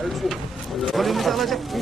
알수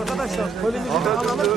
Arkadaşlar, kolimizi alalım.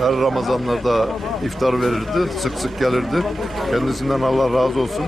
her Ramazanlarda iftar verirdi, sık sık gelirdi. Kendisinden Allah razı olsun.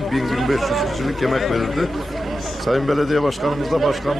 1000-1500 kişilik yemek verirdi. Sayın Belediye Başkanımız da başkan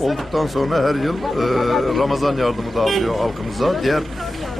olduktan sonra her yıl e, Ramazan yardımı dağıtıyor halkımıza. Diğer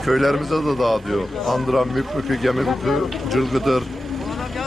köylerimize de dağıtıyor. Andıran, Mükmükü, Gemikükü, Cılgıdır,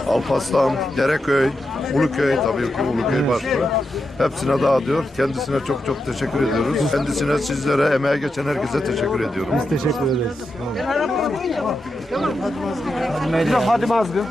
Alpaslan, Dereköy, Uluköy tabii ki Uluköy başta. Hepsine dağıtıyor. Kendisine çok çok teşekkür ediyoruz. Kendisine, sizlere, emeğe geçen herkese teşekkür ediyorum. Teşekkür ederiz. Bir de Hadi Mazgın.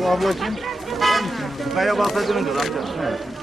Bu abla kim? Kaya Baltacı'nın kızı amca.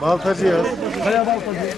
Baltacı yaz. Kaya Baltacı.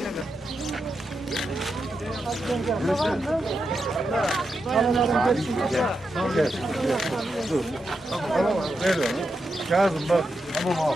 Ver onu. Kazım bak. Tamam al.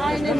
Aynen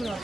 baba.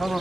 Al al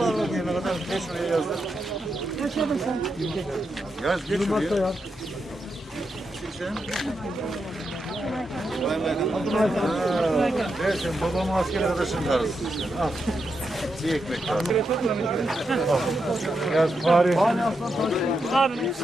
al ne kadar geç şuraya yazdır. Yaz geç şuraya. Versin babamın asker arkadaşın karısı. Al. Bir ekmek daha. Yaz Fahri.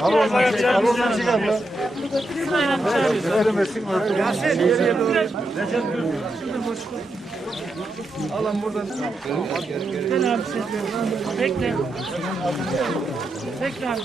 Al oradan şey, al oradan şey yap ya. Veremesin öyle. Yasin geriye Alın buradan. Gel abi sen. Bekle. Bekle abi.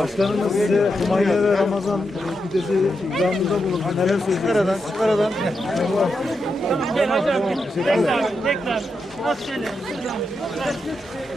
Başkanımız size Kumanya ve Ramazan pidesi ikramında bulundu. Neler söyleyeceksiniz? Çıkaradan, çıkaradan. Bekle abi. Bekle abi. Az şöyle.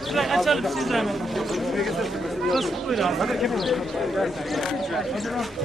Şurayı açalım siz zahmet. Sus buyur abi. Kim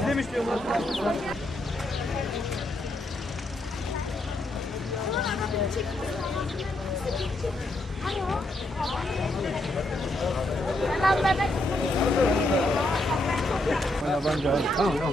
Demiş diyor.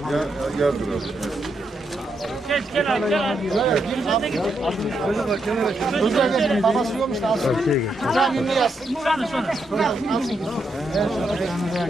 Gel, gel dur abi. Gel gel abi gel abi. Sen de git. Babası yokmuş da alsın. Can ünlü yazsın. Şunu şunu.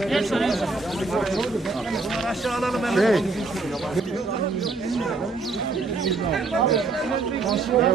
Gel şöyle. Aşağı alalım hemen.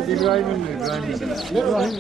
İbrahim ünlü. İbrahim.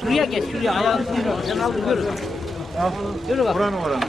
Şuraya geç, şuraya ayağını sıyırıyor. Sen al yürü. Yürü bak. Buranın oranı.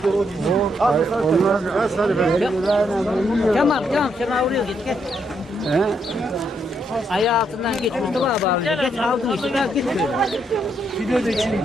Onlar az hadi ben. Tamam, tamam. Sen al oraya git, geç. Ayağı altından geç, Mustafa abi abi. Geç, aldın işte. Ben git. Video da içine.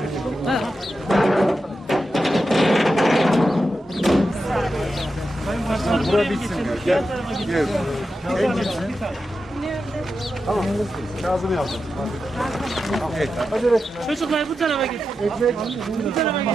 Ha. Bura bitsin. Gel. Gel. Sen kimsin? Kazım yazdım. Çocuklar bu tarafa git. Bu tarafa git.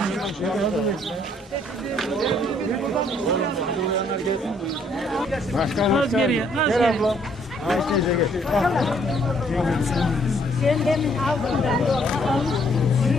Az geriye, az Gel geriye. ablam. Ayşe teyze gel. Sen demin aldın da.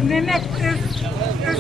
Mehmet Evet,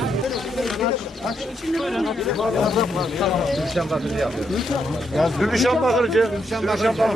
üst, üst. Gülüşen Bakırcı. Gülüşen Bakırcı.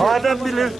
Adem bilir.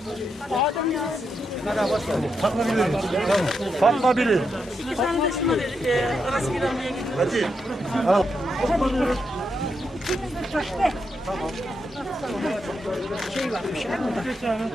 Fatma bilir. Fatma bilir. Bir tane de şunu ver. E, arası girenmeye gidiyor. Hadi. Geç abi. Ramazan Ciran. Emrah Kırca.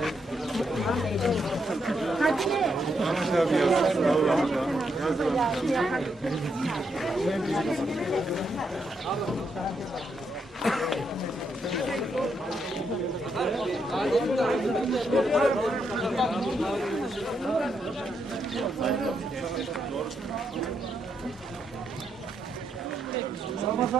İsim neydi onun?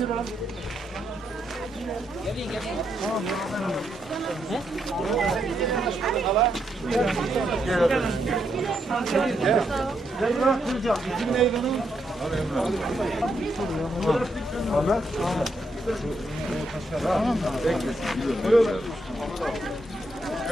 Ahmet.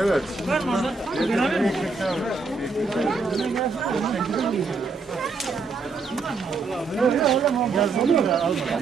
Evet. Var mı orada? Beraber mi?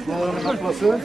Babaların kapması.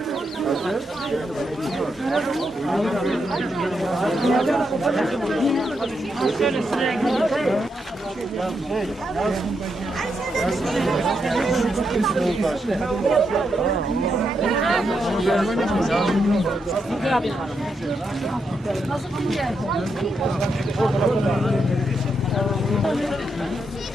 Şöyle sıraya gidiyor.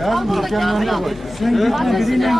Yani mükemmeline bak. Sen gitme biriyle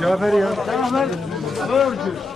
Cafer ya. Cafer.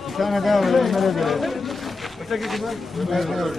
Bir tane daha var. Ömer'e de. Ömer de var.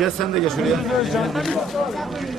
Gel sen de geç şuraya.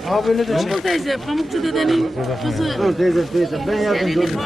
Abi öyle de. Bu teyze, Pamukçu dedenin kızı. Dur teyze teyze. Ben yardımcı olayım.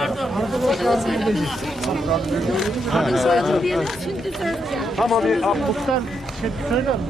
Adını soyadını diyelim, şimdi söyleyeceğim. Tamam bir muhtar şey söyler mi?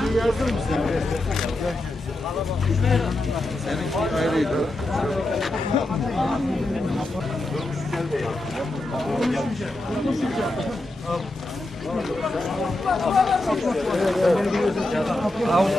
Şey yazır mısın?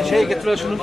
Şey getir şunu.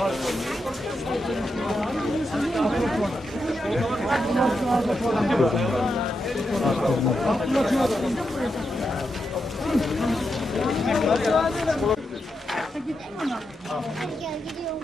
Gel gidiyorum.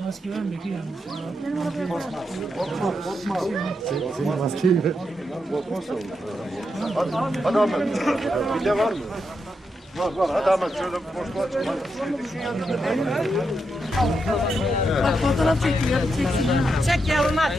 Maske var mı? Bekliyor musun? Senin maskeyi ver. Hadi, hadi Ahmet. Bir de var mı? Var var. Hadi Ahmet şöyle boşluğa çıkma. Fotoğraf çekiyor, çeksin. Çek yavrum hadi.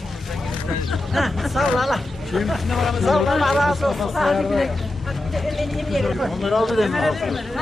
Sağ ol Allah. Kim? Sağ ol Allah razı olsun. Hadi güle. Onları aldı demin.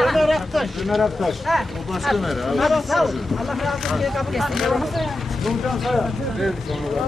Ömer Aktaş. Ömer Aktaş. O başka Ömer abi. Hadi sağ ol. Allah razı olsun. Kabul etsin yavrum. Nurcan Sayar. Evet sonra.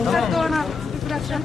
Uzak doğana bırakacağım. Aldın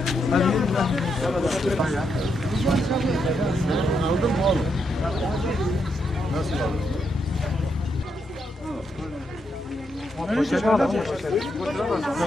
mı oğlum? Nasıl aldın?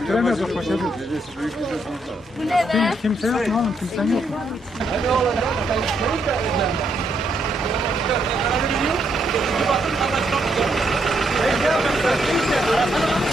Götüremez o poşeti. Bu ne be? Kimse yok mu oğlum? Kimsen yok mu?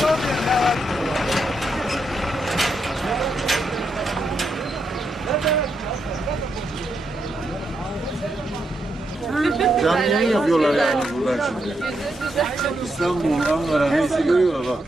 Canlı yayın yapıyorlar yani buradan şimdi. İstanbul, Ankara neyse görüyorlar bak.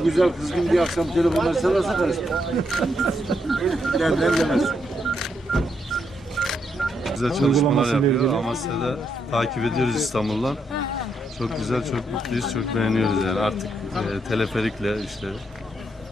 Bu güzel kızgın bir akşam telefonlar çalarsa karışma. Derler demez. Güzel çalışmalar yapıyor. Amasya'da takip ediyoruz İstanbul'dan. Çok güzel, çok mutluyuz, çok beğeniyoruz yani. Artık e, teleferikle işte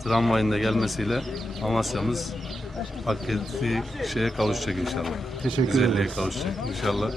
tramvayın da gelmesiyle Amasya'mız hak ettiği şeye kavuşacak inşallah. Teşekkür Güzelliğe ederiz. kavuşacak inşallah.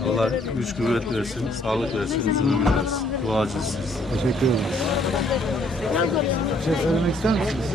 Allah güç kuvvet versin, sağlık versin, ömür versin. Duacısınız siz. Teşekkür ederim. Bir şey söylemek ister misiniz?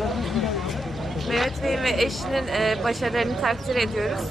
Mehmet Bey ve eşinin e, başarılarını takdir ediyoruz.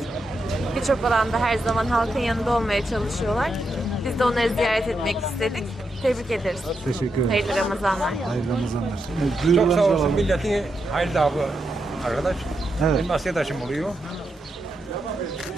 Birçok alanda her zaman halkın yanında olmaya çalışıyorlar. Biz de onları ziyaret etmek istedik. Tebrik ederiz. Teşekkür ederim. Hayırlı Ramazanlar. Hayırlı Ramazanlar. Evet, Çok sağ olsun milletin hayırlı avı arkadaş. Evet. Benim askerdaşım oluyor.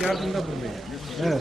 Yardımda bulunuyor. Evet.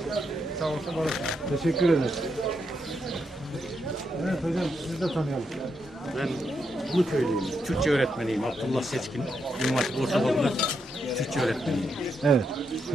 Sağ olsun. Teşekkür ederiz. Evet hocam sizi de tanıyalım. Ben bu köylüyüm. Türkçe öğretmeniyim. Abdullah Seçkin. Hatip Ortaokulu'nda Türkçe öğretmeniyim. Evet.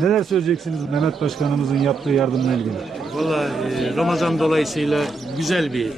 Neler söyleyeceksiniz Mehmet Başkanımızın yaptığı yardımla ilgili? Valla e, Ramazan dolayısıyla güzel bir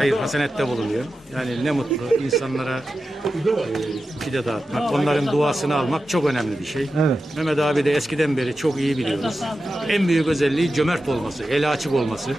hayır hasenette bulunuyor. Yani ne mutlu insanlara e, pide dağıtmak, onların duasını almak çok önemli bir şey. Evet. Mehmet abi de eskiden beri çok iyi biliyoruz. En büyük özelliği cömert olması, eli açık olması.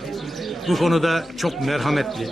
Bu konuda çok merhametli,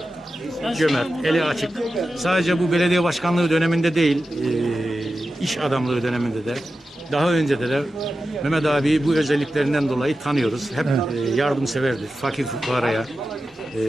cömert, eli açık. Sadece bu belediye başkanlığı döneminde değil, e, iş adamlığı döneminde de, daha önce de de Mehmet abiyi bu özelliklerinden dolayı tanıyoruz. Hep e, yardımseverdir, fakir fukaraya, e,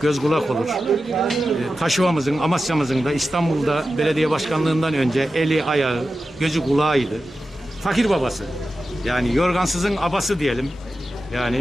göz kulak olur. E, Taşova'mızın, Amasya'mızın da İstanbul'da belediye başkanlığından önce eli, ayağı, gözü kulağıydı. Fakir babası. Yani yorgansızın abası diyelim. Yani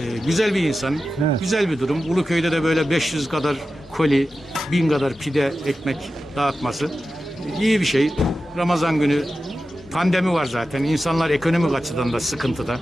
e, güzel bir insan, Evet. güzel bir durum. Uluköy'de de böyle 500 kadar koli, 1000 kadar pide, ekmek dağıtması e, iyi bir şey. Ramazan günü pandemi var zaten. İnsanlar ekonomik açıdan da sıkıntıda.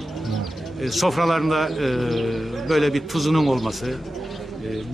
E, sofralarında e, böyle bir tuzunun olması e,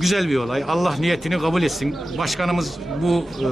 güzel bir olay. Allah niyetini kabul etsin. Başkanımız bu e,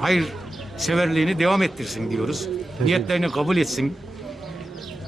hayır severliğini devam ettirsin diyoruz. Niyetlerini kabul etsin.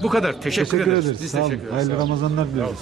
Bu kadar. Teşekkür, Teşekkür ederiz. ederiz. Biz Sağ olun. teşekkür ederiz. Hayırlı Ramazanlar diliyoruz.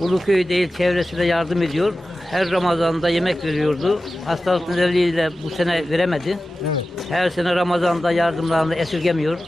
Uluköy değil çevresine yardım ediyor. Her Ramazan'da yemek veriyordu. Hastalık nedeniyle bu sene veremedi. Evet. Her sene Ramazan'da yardımlarını esirgemiyor.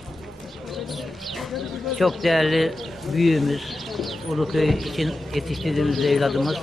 Çok değerli büyüğümüz, Uluköy için yetiştirdiğimiz evladımız.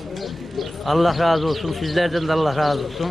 Allah razı olsun, sizlerden de Allah razı olsun.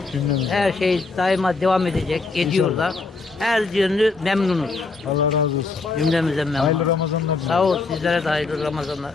Her şey daima devam edecek, ediyor da. Her yönlü memnunuz. Allah razı olsun. Cümlemizden memnun. Hayırlı Ramazanlar. Sağ ol, sizlere de hayırlı Ramazanlar.